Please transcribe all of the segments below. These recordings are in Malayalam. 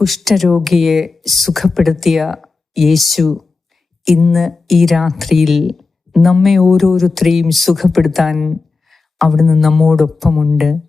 കുഷ്ഠരോഗിയെ സുഖപ്പെടുത്തിയ യേശു ഇന്ന് ഈ രാത്രിയിൽ നമ്മെ ഓരോരുത്തരെയും സുഖപ്പെടുത്താൻ അവിടുന്ന് നമ്മോടൊപ്പമുണ്ട്.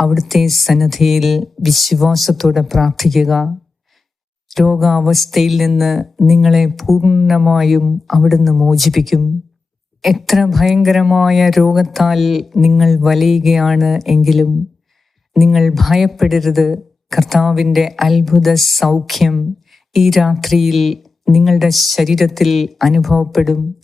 അവിടുത്തെ സന്നദ്ധയിൽ വിശ്വാസത്തോടെ പ്രാർത്ഥിക്കുക. രോഗാവസ്ഥയിൽ നിന്ന് നിങ്ങളെ പൂർണമായും അവിടുന്ന് മോചിപ്പിക്കും. എത്ര ഭയങ്കരമായ രോഗത്താൽ നിങ്ങൾ വലയുകയാണ് എങ്കിലും നിങ്ങൾ ഭയപ്പെടരുത്. കർത്താവിന്റെ അത്ഭുത സൗഖ്യം ഈ രാത്രിയിൽ നിങ്ങളുടെ ശരീരത്തിൽ അനുഭവപ്പെടും.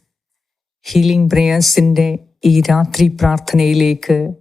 ഹീലിംഗ് പ്രേയേഴ്സിന്റെ ഈ രാത്രി പ്രാർത്ഥനയിലേക്ക്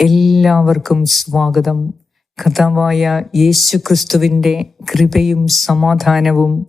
എല്ലാവർക്കും സ്വാഗതം. കർത്താവായ യേശു ക്രിസ്തുവിന്റെ കൃപയും സമാധാനവും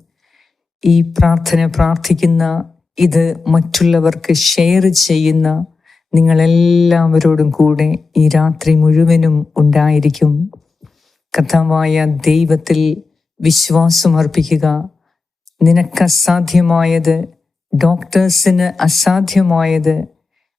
ഈ പ്രാർത്ഥന പ്രാർത്ഥിക്കുന്ന ഇത് മറ്റുള്ളവർക്ക് ഷെയർ ചെയ്യുന്ന നിങ്ങളെല്ലാവരോടും കൂടെ ഈ രാത്രി മുഴുവനും ഉണ്ടായിരിക്കും. കർത്താവായ ദൈവത്തിൽ വിശ്വാസം അർപ്പിക്കുക നിനക്ക് അസാധ്യമായത് ഡോക്ടേഴ്സിന് അസാധ്യമായത്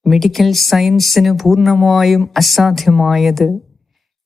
മെഡിക്കൽ സയൻസിന് പൂർണമായും അസാധ്യമായത്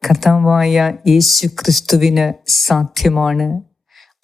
കർത്താവായ യേശു ക്രിസ്തുവിന് സാധ്യമാണ്.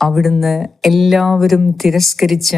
അവിടുന്ന് എല്ലാവരും തിരസ്കരിച്ച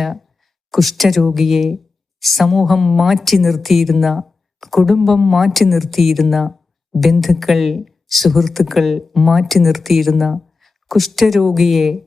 കുഷ്ഠരോഗിയെ സമൂഹം മാറ്റി നിർത്തിയിരുന്ന കുടുംബം മാറ്റി നിർത്തിയിരുന്ന ബന്ധുക്കൾ സുഹൃത്തുക്കൾ മാറ്റി നിർത്തിയിരുന്ന കുഷ്ഠരോഗിയെ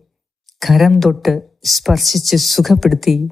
കരം തൊട്ട് സ്പർശിച്ച് സുഖപ്പെടുത്തി.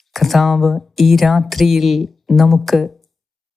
കഥാവ് ഈ രാത്രിയിൽ നമുക്ക്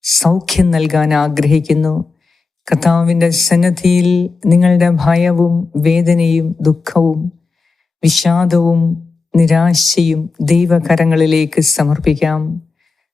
സൗഖ്യം നൽകാൻ ആഗ്രഹിക്കുന്നു. കർത്താവിന്റെ സന്നദ്ധിയിൽ നിങ്ങളുടെ ഭയവും വേദനയും ദുഃഖവും വിഷാദവും നിരാശയും ദൈവകരങ്ങളിലേക്ക് സമർപ്പിക്കാം.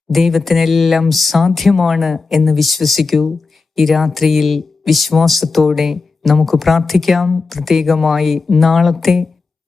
ദൈവത്തിനെല്ലാം സാധ്യമാണ് എന്ന് വിശ്വസിക്കൂ. ഈ രാത്രിയിൽ വിശ്വാസത്തോടെ നമുക്ക് പ്രാർത്ഥിക്കാം. പ്രത്യേകമായി നാളത്തെ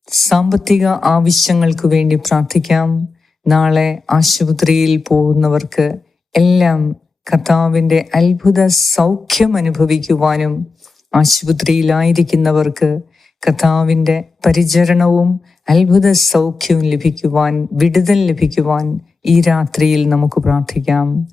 സാമ്പത്തിക ആവശ്യങ്ങൾക്ക് വേണ്ടി പ്രാർത്ഥിക്കാം. നാളെ ആശുപത്രിയിൽ പോകുന്നവർക്ക് എല്ലാം കർത്താവിന്റെ അത്ഭുത സൗഖ്യം അനുഭവിക്കുവാനും ആശുപത്രിയിലായിരിക്കുന്നവർക്ക് കർത്താവിന്റെ പരിചരണവും അത്ഭുത സൗഖ്യവും ലഭിക്കുവാൻ വിടുതൽ ലഭിക്കുവാൻ ഈ രാത്രിയിൽ നമുക്ക് പ്രാർത്ഥിക്കാം.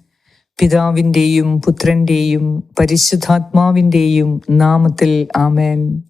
പിതാവിന്റെയും പുത്രന്റെയും പരിശുദ്ധാത്മാവിന്റെയും നാമത്തിൽ ആമേൻ.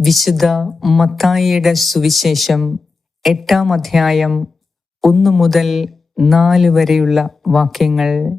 വിശുദ്ധ മത്തായിയുടെ സുവിശേഷം എട്ടാം അധ്യായം ഒന്ന് മുതൽ നാല് വരെയുള്ള വാക്യങ്ങൾ.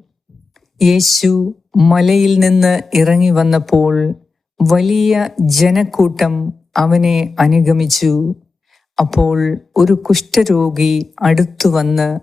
യേശു മലയിൽ നിന്ന് ഇറങ്ങി വന്നപ്പോൾ വലിയ ജനക്കൂട്ടം അവനെ അനുഗമിച്ചു. അപ്പോൾ ഒരു കുഷ്ഠരോഗി അടുത്തു വന്ന്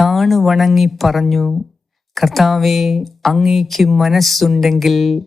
താണു വണങ്ങി പറഞ്ഞു കർത്താവെ അങ്ങേക്ക് മനസ്സുണ്ടെങ്കിൽ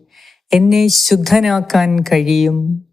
എന്നെ ശുദ്ധനാക്കാൻ കഴിയും.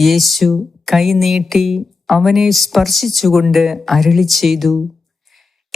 യേശു കൈനീട്ടി അവനെ സ്പർശിച്ചുകൊണ്ട് അരളി ചെയ്തു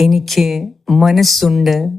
എനിക്ക് മനസ്സുണ്ട്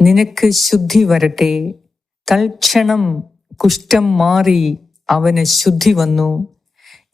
നിനക്ക് ശുദ്ധി വരട്ടെ. തൽക്ഷണം കുഷ്ഠം മാറി അവന് ശുദ്ധി വന്നു.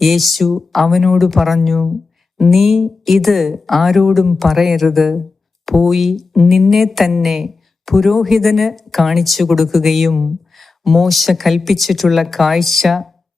യേശു അവനോട് പറഞ്ഞു നീ ഇത് ആരോടും പറയരുത്. പോയി നിന്നെ തന്നെ പുരോഹിതന് കാണിച്ചു കൊടുക്കുകയും മോശ കൽപ്പിച്ചിട്ടുള്ള കാഴ്ച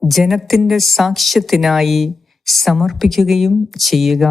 ജനത്തിന്റെ സാക്ഷ്യത്തിനായി സമർപ്പിക്കുകയും ചെയ്യുക.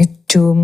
ഏറ്റവും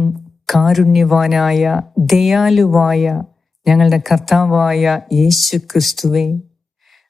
കാരുണ്യവാനായ ദയാലുവായ ഞങ്ങളുടെ കർത്താവായ യേശു ക്രിസ്തുവെ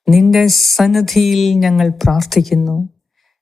നിന്റെ സന്നദ്ധിയിൽ ഞങ്ങൾ പ്രാർത്ഥിക്കുന്നു.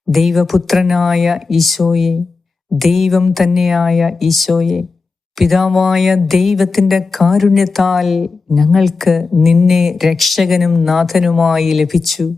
ദൈവപുത്രനായ ഈശോയെ ദൈവം തന്നെയായ ഈശോയെ പിതാവായ ദൈവത്തിന്റെ കാരുണ്യത്താൽ ഞങ്ങൾക്ക് നിന്നെ രക്ഷകനും നാഥനുമായി ലഭിച്ചു.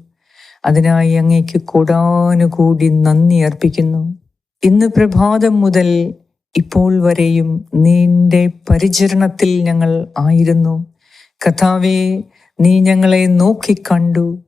അതിനായി അങ്ങേക്ക് കൂടാനുകൂടി നന്ദി അർപ്പിക്കുന്നു. ഇന്ന് പ്രഭാതം മുതൽ ഇപ്പോൾ വരെയും നിന്റെ പരിചരണത്തിൽ ഞങ്ങൾ ആയിരുന്നു. കഥാവെ നീ ഞങ്ങളെ നോക്കിക്കണ്ടു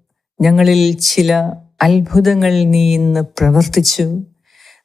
ഞങ്ങളിൽ ചില അത്ഭുതങ്ങൾ നീ ഇന്ന് പ്രവർത്തിച്ചു.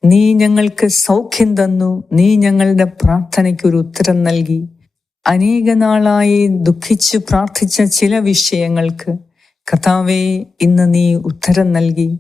നീ ഞങ്ങൾക്ക് സൗഖ്യം തന്നു. നീ ഞങ്ങളുടെ പ്രാർത്ഥനയ്ക്ക് ഒരു ഉത്തരം നൽകി. അനേക നാളായി ദുഃഖിച്ച് പ്രാർത്ഥിച്ച ചില വിഷയങ്ങൾക്ക് കർത്താവേ ഇന്ന് നീ ഉത്തരം നൽകി.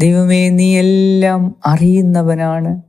ദൈവമേ നീ എല്ലാം അറിയുന്നവനാണ്.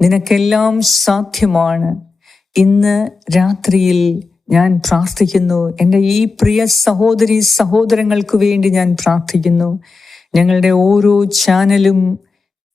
നിനക്കെല്ലാം സാധ്യമാണ്. ഇന്ന് രാത്രിയിൽ ഞാൻ പ്രാർത്ഥിക്കുന്നു. എന്റെ ഈ പ്രിയ സഹോദരി സഹോദരങ്ങൾക്ക് വേണ്ടി ഞാൻ പ്രാർത്ഥിക്കുന്നു. ഞങ്ങളുടെ ഓരോ ചാനലും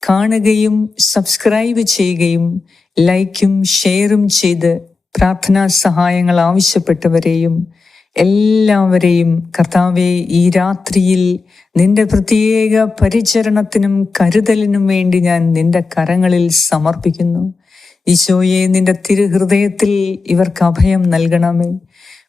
കാണുകയും സബ്സ്ക്രൈബ് ചെയ്യുകയും ലൈക്കും ഷെയറും ചെയ്ത് പ്രാർത്ഥനാ സഹായങ്ങൾ ആവശ്യപ്പെട്ടവരെയും എല്ലാവരെയും കർത്താവെ ഈ രാത്രിയിൽ നിന്റെ പ്രത്യേക പരിചരണത്തിനും കരുതലിനും വേണ്ടി ഞാൻ നിന്റെ കരങ്ങളിൽ സമർപ്പിക്കുന്നു. ഈശോയെ നിന്റെ തിരുഹൃദയത്തിൽ ഇവർക്ക് അഭയം നൽകണമേ.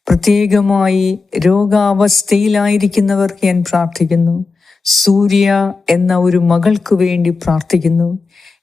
പ്രത്യേകമായി രോഗാവസ്ഥയിലായിരിക്കുന്നവർക്ക് ഞാൻ പ്രാർത്ഥിക്കുന്നു. സൂര്യ എന്ന ഒരു മകൾക്ക് വേണ്ടി പ്രാർത്ഥിക്കുന്നു.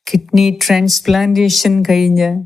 കിഡ്നി ട്രാൻസ്പ്ലാന്റേഷൻ കഴിഞ്ഞ്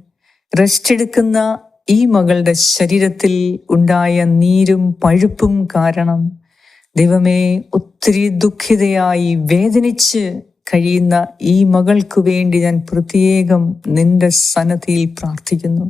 റെസ്റ്റ് എടുക്കുന്ന ഈ മകളുടെ ശരീരത്തിൽ ഉണ്ടായ നീരും പഴുപ്പും കാരണം ദൈവമേ ഒത്തിരി ദുഃഖിതയായി വേദനിച്ച് കഴിയുന്ന ഈ മകൾക്ക് വേണ്ടി ഞാൻ പ്രത്യേകം നിന്റെ സന്നദ്ധിയിൽ പ്രാർത്ഥിക്കുന്നു.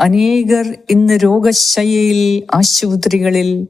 അനേകർ ഇന്ന് രോഗശയയിൽ ആശുപത്രികളിൽ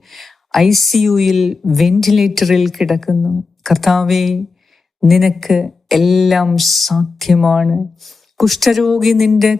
ഐ സിയുയിൽ വെന്റിലേറ്ററിൽ കിടക്കുന്നു. കർത്താവെ നിനക്ക് എല്ലാം സാധ്യമാണ്. കുഷ്ഠരോഗി നിന്റെ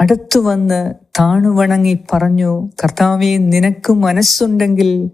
അടുത്തു വന്ന് താണുവണങ്ങി പറഞ്ഞു കർത്താവെ നിനക്ക് മനസ്സുണ്ടെങ്കിൽ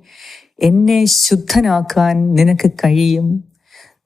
എന്നെ ശുദ്ധനാക്കാൻ നിനക്ക് കഴിയും.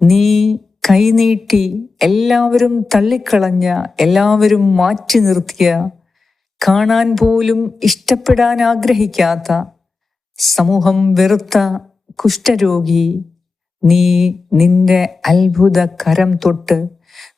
നീ കൈനീട്ടി എല്ലാവരും തള്ളിക്കളഞ്ഞ എല്ലാവരും മാറ്റി നിർത്തിയ കാണാൻ പോലും ഇഷ്ടപ്പെടാൻ ആഗ്രഹിക്കാത്ത സമൂഹം വെറുത്ത കുഷ്ഠരോഗി നീ നിന്റെ അത്ഭുത കരം തൊട്ട്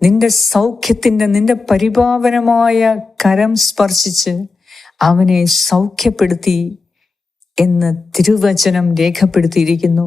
നിന്റെ സൗഖ്യത്തിന്റെ നിന്റെ പരിപാവനമായ കരം സ്പർശിച്ച് അവനെ സൗഖ്യപ്പെടുത്തി എന്ന് തിരുവചനം രേഖപ്പെടുത്തിയിരിക്കുന്നു.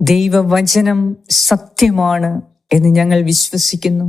ദൈവവചനം സത്യമാണ് എന്ന് ഞങ്ങൾ വിശ്വസിക്കുന്നു.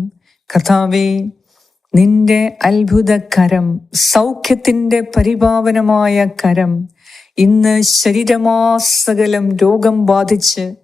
കഥാവേ നിന്റെ അത്ഭുത കരം സൗഖ്യത്തിന്റെ പരിപാവനമായ കരം ഇന്ന് ശരീരമാസകലം രോഗം ബാധിച്ച്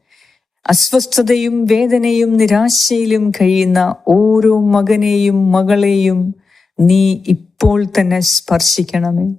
അസ്വസ്ഥതയും വേദനയും നിരാശയിലും കഴിയുന്ന ഓരോ മകനെയും മകളെയും നീ ഇപ്പോൾ തന്നെ സ്പർശിക്കണമേ.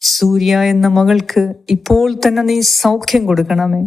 സൂര്യ എന്ന മകൾക്ക് ഇപ്പോൾ തന്നെ നീ സൗഖ്യം കൊടുക്കണമേ.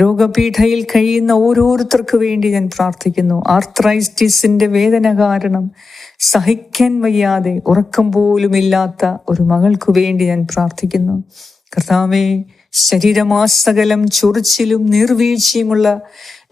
രോഗപീഠയിൽ കഴിയുന്ന ഓരോരുത്തർക്ക് വേണ്ടി ഞാൻ പ്രാർത്ഥിക്കുന്നു. ആർത്രൈസ്റ്റിസിന്റെ വേദന കാരണം സഹിക്കാൻ വയ്യാതെ ഉറക്കം പോലും ഇല്ലാത്ത ഒരു മകൾക്ക് വേണ്ടി ഞാൻ പ്രാർത്ഥിക്കുന്നു. കർത്താവെ ശരീരമാസകലം ചൊറിച്ചിലും നീർവീഴ്ചയുമുള്ള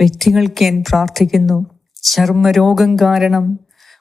വ്യക്തികൾക്ക് ഞാൻ പ്രാർത്ഥിക്കുന്നു. ചർമ്മരോഗം കാരണം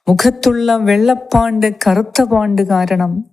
മുഖത്തുള്ള വെള്ളപ്പാണ്ട് കറുത്ത പാണ്ട് കാരണം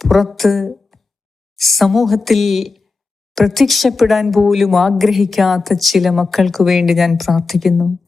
പുറത്ത് സമൂഹത്തിൽ പ്രത്യക്ഷപ്പെടാൻ പോലും ആഗ്രഹിക്കാത്ത ചില മക്കൾക്ക് വേണ്ടി ഞാൻ പ്രാർത്ഥിക്കുന്നു.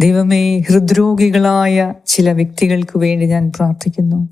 ദൈവമേ ഹൃദ്രോഗികളായ ചില വ്യക്തികൾക്ക് വേണ്ടി ഞാൻ പ്രാർത്ഥിക്കുന്നു.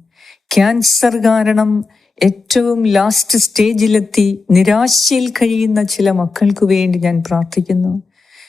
ക്യാൻസർ കാരണം ഏറ്റവും ലാസ്റ്റ് സ്റ്റേജിലെത്തി നിരാശയിൽ കഴിയുന്ന ചില മക്കൾക്ക് വേണ്ടി ഞാൻ പ്രാർത്ഥിക്കുന്നു.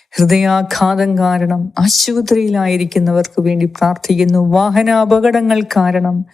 ഹൃദയാഘാതം കാരണം ആശുപത്രിയിലായിരിക്കുന്നവർക്ക് വേണ്ടി പ്രാർത്ഥിക്കുന്നു. വാഹനാപകടങ്ങൾ കാരണം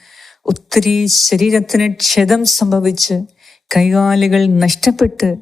ഒത്തിരി ശരീരത്തിന് ക്ഷതം സംഭവിച്ച് കൈകാലുകൾ നഷ്ടപ്പെട്ട്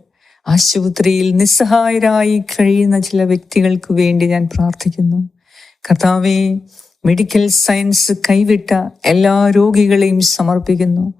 ആശുപത്രിയിൽ നിസ്സഹായരായി കഴിയുന്ന ചില വ്യക്തികൾക്ക് വേണ്ടി ഞാൻ പ്രാർത്ഥിക്കുന്നു. കർത്താവെ മെഡിക്കൽ സയൻസ് കൈവിട്ട എല്ലാ രോഗികളെയും സമർപ്പിക്കുന്നു.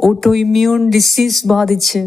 ഓട്ടോ ഇമ്മ്യൂൺ ഡിസീസ് ബാധിച്ച്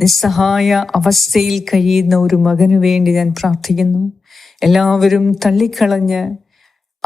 നിസ്സഹായ അവസ്ഥയിൽ കഴിയുന്ന ഒരു മകനു വേണ്ടി ഞാൻ പ്രാർത്ഥിക്കുന്നു. എല്ലാവരും തള്ളിക്കളഞ്ഞ്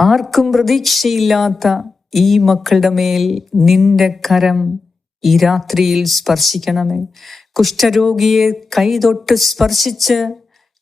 ആർക്കും പ്രതീക്ഷയില്ലാത്ത ഈ മക്കളുടെ മേൽ നിന്റെ കരം ഈ രാത്രിയിൽ സ്പർശിക്കണമേ. കുഷ്ഠരോഗിയെ കൈതൊട്ട് സ്പർശിച്ച്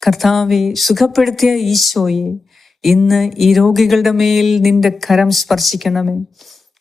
കർത്താവെ സുഖപ്പെടുത്തിയ ഈശോയെ ഇന്ന് ഈ രോഗികളുടെ മേൽ നിന്റെ കരം സ്പർശിക്കണമേ.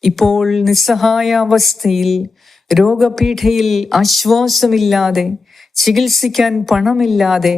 ഇപ്പോൾ നിസ്സഹായ അവസ്ഥയിൽ രോഗപീഠയിൽ ആശ്വാസമില്ലാതെ ചികിത്സിക്കാൻ പണമില്ലാതെ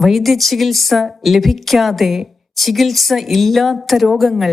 വൈദ്യചികിത്സ ലഭിക്കാതെ ചികിത്സ ഇല്ലാത്ത രോഗങ്ങൾ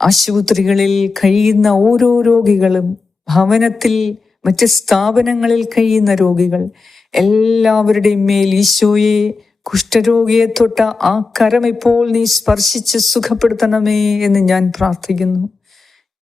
ആശുപത്രികളിൽ കഴിയുന്ന ഓരോ രോഗികളും ഭവനത്തിൽ മറ്റ് സ്ഥാപനങ്ങളിൽ കഴിയുന്ന രോഗികൾ എല്ലാവരുടെയും മേൽ ഈശോയെ കുഷ്ഠരോഗിയെ തൊട്ട ആ കരം ഇപ്പോൾ നീ സ്പർശിച്ച് സുഖപ്പെടുത്തണമേ എന്ന് ഞാൻ പ്രാർത്ഥിക്കുന്നു.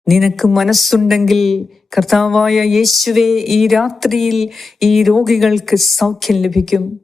നിനക്ക് മനസ്സുണ്ടെങ്കിൽ കർത്താവായ യേശുവെ ഈ രാത്രിയിൽ ഈ രോഗികൾക്ക് സൗഖ്യം ലഭിക്കും.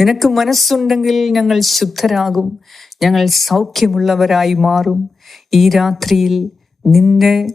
നിനക്ക് മനസ്സുണ്ടെങ്കിൽ ഞങ്ങൾ ശുദ്ധരാകും. ഞങ്ങൾ സൗഖ്യമുള്ളവരായി മാറും. ഈ രാത്രിയിൽ നിന്റെ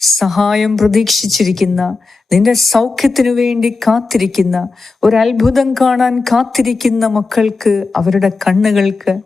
സഹായം പ്രതീക്ഷിച്ചിരിക്കുന്ന നിന്റെ സൗഖ്യത്തിനു വേണ്ടി കാത്തിരിക്കുന്ന ഒരത്ഭുതം കാണാൻ കാത്തിരിക്കുന്ന മക്കൾക്ക് അവരുടെ കണ്ണുകൾക്ക്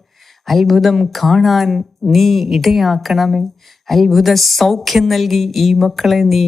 അത്ഭുതം കാണാൻ നീ ഇടയാക്കണമേ. അത്ഭുത സൗഖ്യം നൽകി ഈ മക്കളെ നീ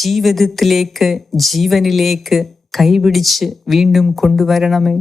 ജീവിതത്തിലേക്ക് ജീവനിലേക്ക് കൈപിടിച്ച് വീണ്ടും കൊണ്ടുവരണമേ.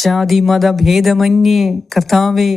ജാതി മത ഭേദമന്യേ കർത്താവേ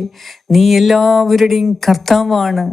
നീ എല്ലാവരുടെയും കർത്താവാണ്.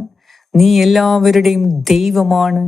നീ എല്ലാവരുടെയും ദൈവമാണ്.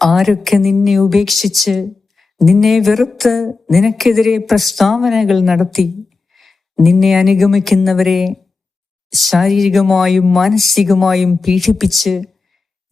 ആരൊക്കെ നിന്നെ ഉപേക്ഷിച്ച് നിന്നെ വെറുത്ത് നിനക്കെതിരെ പ്രസ്താവനകൾ നടത്തി നിന്നെ അനുഗമിക്കുന്നവരെ ശാരീരികമായും മാനസികമായും പീഡിപ്പിച്ച്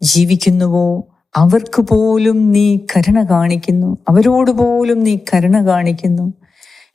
ജീവിക്കുന്നുവോ? അവർക്ക് പോലും നീ കരുണ കാണിക്കുന്നു. അവരോട് പോലും നീ കരുണ കാണിക്കുന്നു.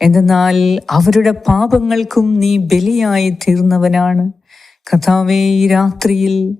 എന്തെന്നാൽ അവരുടെ പാപങ്ങൾക്കും നീ ബലിയായി തീർന്നവനാണ്. കഥാവേ രാത്രിയിൽ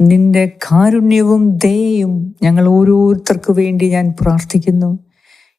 നിന്റെ കാരുണ്യവും ദയയും ഞങ്ങൾ ഓരോരുത്തർക്കു വേണ്ടി ഞാൻ പ്രാർത്ഥിക്കുന്നു.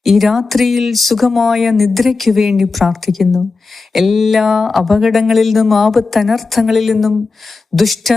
ഈ രാത്രിയിൽ സുഖമായ നിദ്രയ്ക്കു വേണ്ടി പ്രാർത്ഥിക്കുന്നു. എല്ലാ അപകടങ്ങളിൽ നിന്നും ആപത്തനർത്ഥങ്ങളിൽ നിന്നും ദുഷ്ട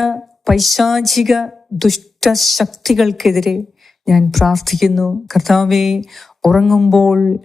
പൈശാചിക ദുഷ്ടശക്തികൾക്കെതിരെ ഞാൻ പ്രാർത്ഥിക്കുന്നു. കർത്താവെ ഉറങ്ങുമ്പോൾ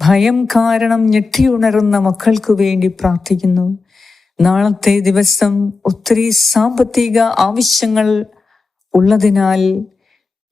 ഭയം കാരണം ഞെട്ടിയുണരുന്ന മക്കൾക്ക് വേണ്ടി പ്രാർത്ഥിക്കുന്നു. നാളത്തെ ദിവസം ഒത്തിരി സാമ്പത്തിക ആവശ്യങ്ങൾ ഉള്ളതിനാൽ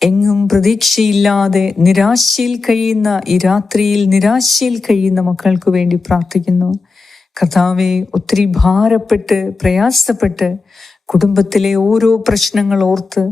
എങ്ങും പ്രതീക്ഷയില്ലാതെ നിരാശയിൽ കഴിയുന്ന ഈ രാത്രിയിൽ നിരാശയിൽ കഴിയുന്ന മക്കൾക്ക് വേണ്ടി പ്രാർത്ഥിക്കുന്നു. കർത്താവെ ഒത്തിരി ഭാരപ്പെട്ട് പ്രയാസപ്പെട്ട് കുടുംബത്തിലെ ഓരോ പ്രശ്നങ്ങൾ ഓർത്ത്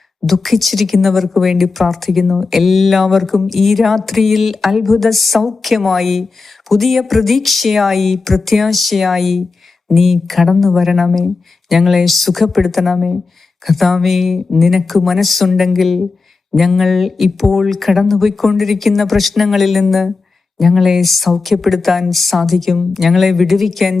ദുഃഖിച്ചിരിക്കുന്നവർക്ക് വേണ്ടി പ്രാർത്ഥിക്കുന്നു. എല്ലാവർക്കും ഈ രാത്രിയിൽ അത്ഭുത സൗഖ്യമായി പുതിയ പ്രതീക്ഷയായി പ്രത്യാശയായി നീ കടന്നു വരണമേ. ഞങ്ങളെ സുഖപ്പെടുത്തണമേ. കഥാവേ നിനക്ക് മനസ്സുണ്ടെങ്കിൽ ഞങ്ങൾ ഇപ്പോൾ കടന്നുപോയിക്കൊണ്ടിരിക്കുന്ന പ്രശ്നങ്ങളിൽ നിന്ന് ഞങ്ങളെ സൗഖ്യപ്പെടുത്താൻ സാധിക്കും ഞങ്ങളെ വിടുവിക്കാൻ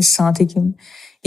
സാധിക്കും.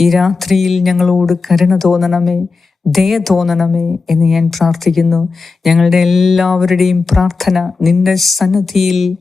ഈ രാത്രിയിൽ ഞങ്ങളോട് കരുണ തോന്നണമേ ദയ തോന്നണമേ എന്ന് ഞാൻ പ്രാർത്ഥിക്കുന്നു. ഞങ്ങളുടെ എല്ലാവരുടെയും പ്രാർത്ഥന നിന്റെ സന്നദ്ധിയിൽ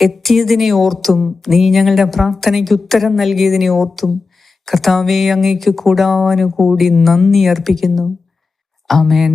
എത്തിയതിനെ ഓർത്തും നീ ഞങ്ങളുടെ പ്രാർത്ഥനയ്ക്ക് ഉത്തരം നൽകിയതിനെ ഓർത്തും കർത്താവെ അങ്ങേക്ക് കൂടാനുകൂടി നന്ദി അർപ്പിക്കുന്നു. ആമേൻ.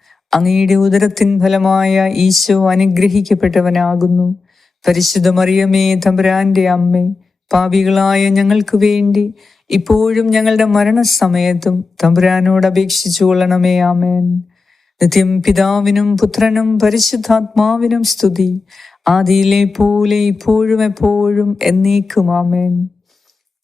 അങ്ങയുടെ ഉദരത്തിൻ ഫലമായ ഈശോ അനുഗ്രഹിക്കപ്പെട്ടവനാകുന്നു. പരിശുദ്ധ മറിയമേ തമ്പുരാന്റെ അമ്മേ പാപികളായ ഞങ്ങൾക്ക് വേണ്ടി ഇപ്പോഴും ഞങ്ങളുടെ മരണസമയത്തും തമ്പുരാനോട് അപേക്ഷിച്ചു കൊള്ളണമേ ആമേൻ. നിത്യം പിതാവിനും പുത്രനും പരിശുദ്ധാത്മാവിനും സ്തുതി. ആദിയിലെ പോലെ ഇപ്പോഴും എപ്പോഴും എന്നേക്കും ആമേൻ.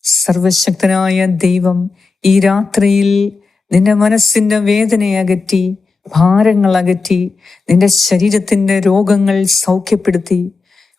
സർവശക്തനായ ദൈവം ഈ രാത്രിയിൽ നിന്റെ മനസ്സിന്റെ വേദനയകറ്റി ഭാരങ്ങൾ അകറ്റി നിന്റെ ശരീരത്തിന്റെ രോഗങ്ങൾ സൗഖ്യപ്പെടുത്തി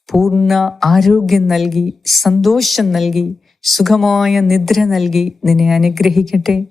പൂർണ ആരോഗ്യം നൽകി സന്തോഷം നൽകി സുഖമായ നിദ്ര നൽകി നിന്നെ അനുഗ്രഹിക്കട്ടെ.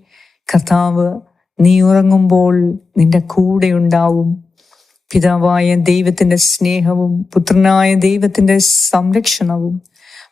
കർത്താവ് നീ ഉറങ്ങുമ്പോൾ നിന്റെ കൂടെ ഉണ്ടാവും. പിതാവായ ദൈവത്തിന്റെ സ്നേഹവും പുത്രനായ ദൈവത്തിന്റെ സംരക്ഷണവും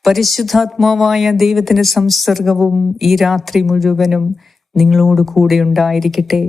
പരിശുദ്ധാത്മാവായ ദൈവത്തിന്റെ സംസർഗവും ഈ രാത്രി മുഴുവനും നിങ്ങളോട് കൂടെ ഉണ്ടായിരിക്കട്ടെ.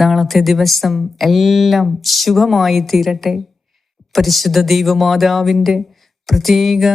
നാളത്തെ ദിവസം എല്ലാം ശുഭമായി തീരട്ടെ. പരിശുദ്ധ ദൈവമാതാവിന്റെ പ്രത്യേക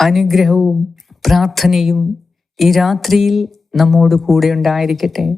അനുഗ്രഹവും പ്രാർത്ഥനയും ഈ രാത്രിയിൽ നമ്മോട് കൂടെ ഉണ്ടായിരിക്കട്ടെ.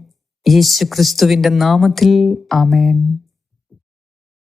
യേശു ക്രിസ്തുവിന്റെ നാമത്തിൽ ആമേൻ.